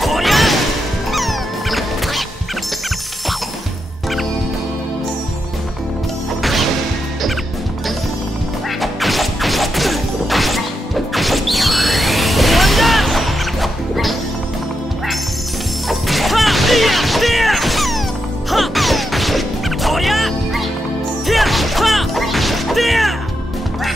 こり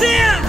Yeah!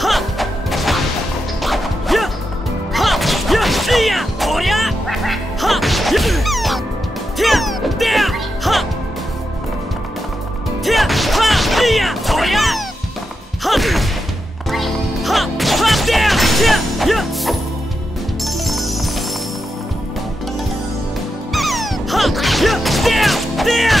は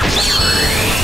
はい。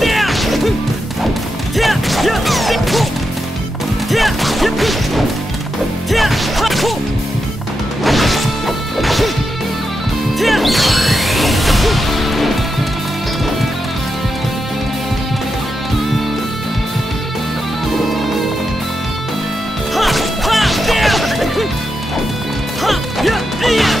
Yeah!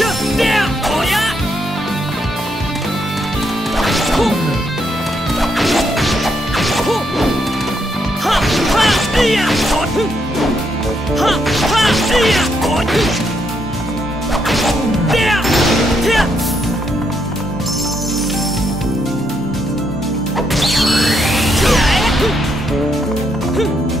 Hmph!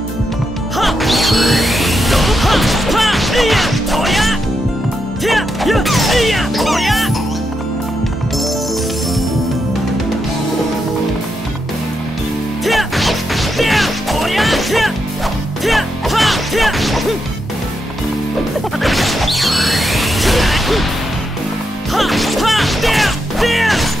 Ha! Down!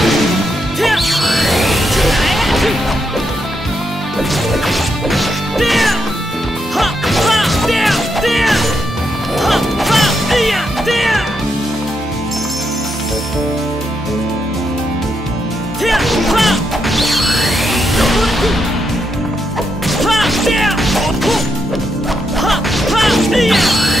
Yeah!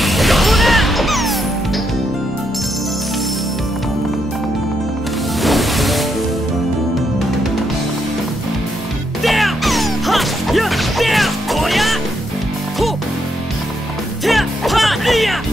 Yeah!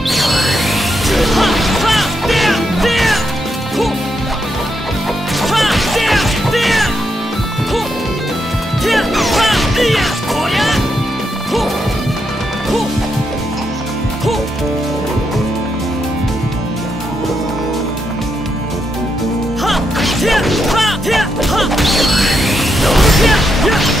Yes!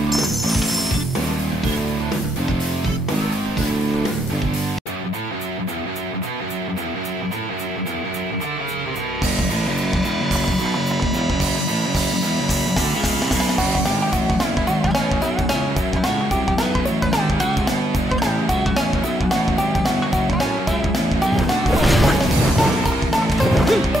Woo!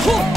破